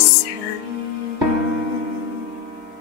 Listen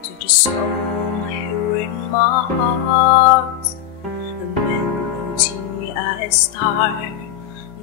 to the song here in my heart, a melody I start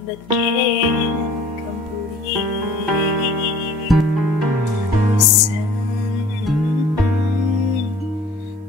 but can't complete. Listen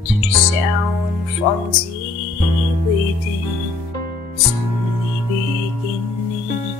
to the sound from deep within, only beginning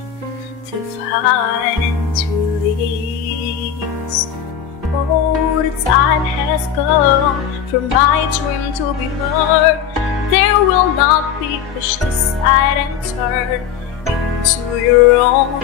to find release. Time has come for my dream to be heard. There will not be pushed aside and turned into your own.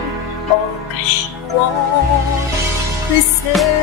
Oh, gosh, you won't listen.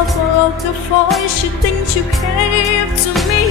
Broke the voice you think you gave to me.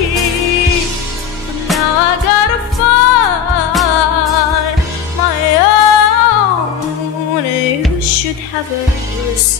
But now I gotta find my own. You should have listened.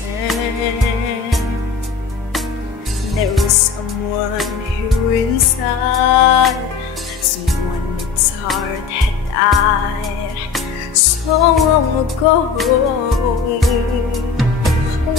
There is someone here inside, someone that's hard had died so long ago.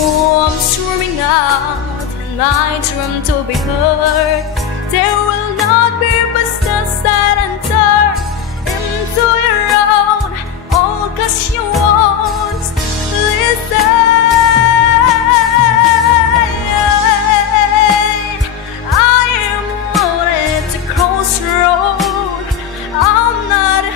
Oh, I'm screaming out in my dream to be heard.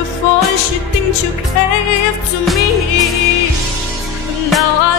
The voice you think you gave to me. But Now I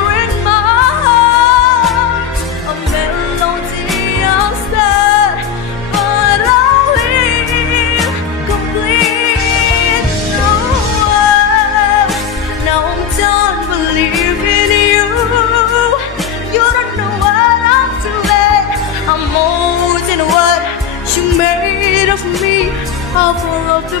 me. Power of the